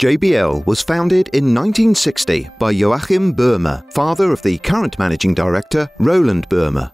JBL was founded in 1960 by Joachim Böhme, father of the current managing director Roland Böhme.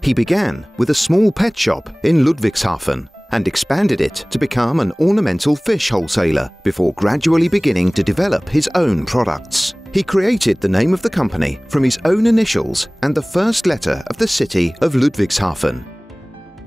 He began with a small pet shop in Ludwigshafen and expanded it to become an ornamental fish wholesaler before gradually beginning to develop his own products. He created the name of the company from his own initials and the first letter of the city of Ludwigshafen,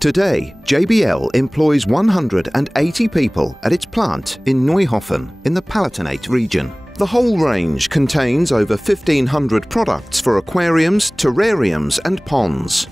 Today, JBL employs 180 people at its plant in Neuhofen in the Palatinate region. The whole range contains over 1500 products for aquariums, terrariums and ponds.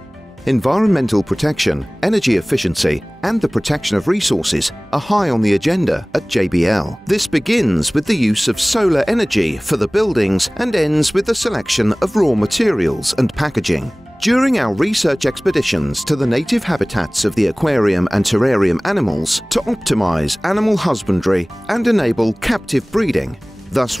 Environmental protection, energy efficiency and the protection of resources are high on the agenda at JBL. This begins with the use of solar energy for the buildings and ends with the selection of raw materials and packaging. During our research expeditions to the native habitats of the aquarium and terrarium animals to optimize animal husbandry and enable captive breeding, thus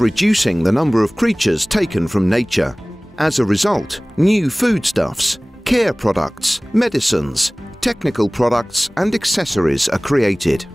reducing the number of creatures taken from nature. As a result, new foodstuffs, care products, medicines, technical products and accessories are created.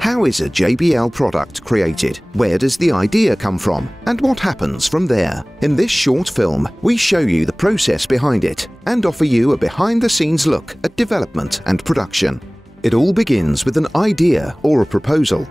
How is a JBL product created? Where does the idea come from? And what happens from there? In this short film, we show you the process behind it and offer you a behind-the-scenes look at development and production. It all begins with an idea or a proposal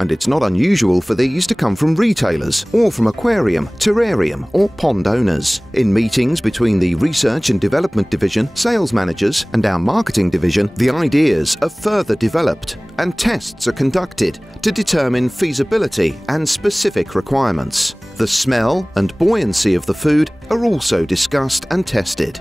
and it's not unusual for these to come from retailers or from aquarium, terrarium or pond owners. In meetings between the Research and Development Division, sales managers and our marketing division, the ideas are further developed and tests are conducted to determine feasibility and specific requirements. The smell and buoyancy of the food are also discussed and tested.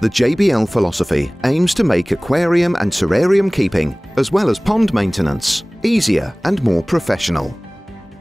The JBL philosophy aims to make aquarium and terrarium keeping, as well as pond maintenance, easier and more professional.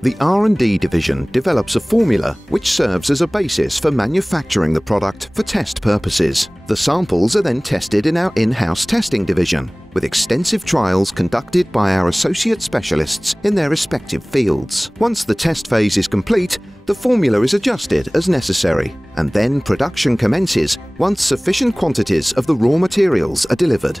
The R&D division develops a formula which serves as a basis for manufacturing the product for test purposes. The samples are then tested in our in-house testing division, with extensive trials conducted by our associate specialists in their respective fields. Once the test phase is complete, the formula is adjusted as necessary, and then production commences once sufficient quantities of the raw materials are delivered.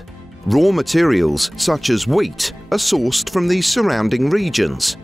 Raw materials, such as wheat, are sourced from the surrounding regions,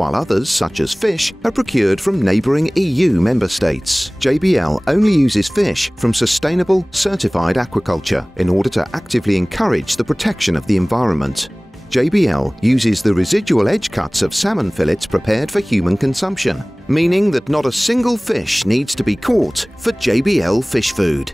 while others, such as fish, are procured from neighbouring EU member states. JBL only uses fish from sustainable, certified aquaculture in order to actively encourage the protection of the environment. JBL uses the residual edge cuts of salmon fillets prepared for human consumption, meaning that not a single fish needs to be caught for JBL fish food.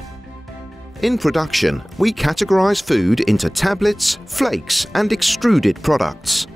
In production, we categorize food into tablets, flakes and extruded products.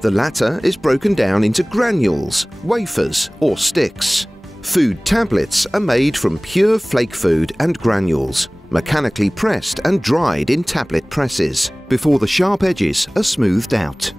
The latter is broken down into granules, wafers or sticks. Food tablets are made from pure flake food and granules, mechanically pressed and dried in tablet presses, before the sharp edges are smoothed out.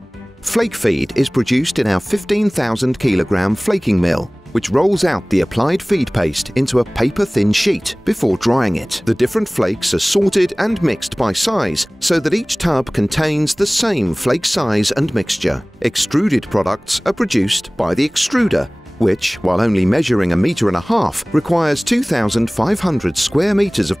Flake feed is produced in our 15,000 kilogram flaking mill which rolls out the applied feed paste into a paper-thin sheet before drying it. The different flakes are sorted and mixed by size so that each tub contains the same flake size and mixture. Extruded products are produced by the extruder which, while only measuring a metre and a half, requires 2,500 square metres of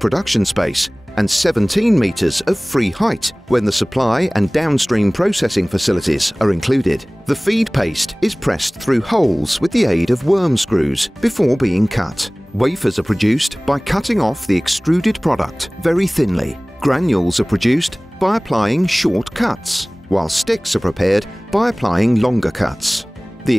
production space and 17 metres of free height when the supply and downstream processing facilities are included. The feed paste is pressed through holes with the aid of worm screws before being cut. Wafers are produced by cutting off the extruded product very thinly. Granules are produced by applying short cuts, while sticks are prepared by applying longer cuts. The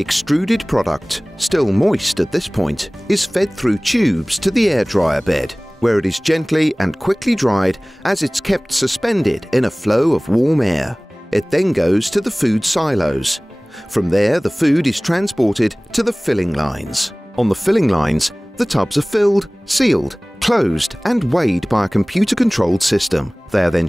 extruded product, still moist at this point, is fed through tubes to the air dryer bed where it is gently and quickly dried as it's kept suspended in a flow of warm air. It then goes to the food silos. From there, the food is transported to the filling lines. On the filling lines, the tubs are filled, sealed, closed and weighed by a computer-controlled system. They are then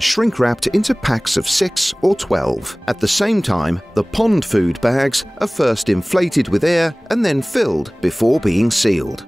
shrink-wrapped into packs of 6 or 12. At the same time, the pond food bags are first inflated with air and then filled before being sealed.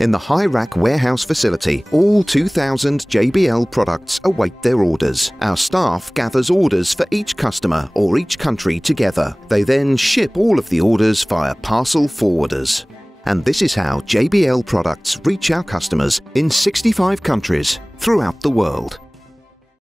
In the high rack warehouse facility, all 2,000 JBL products await their orders. Our staff gathers orders for each customer or each country together. They then ship all of the orders via parcel forwarders. And this is how JBL products reach our customers in 65 countries throughout the world.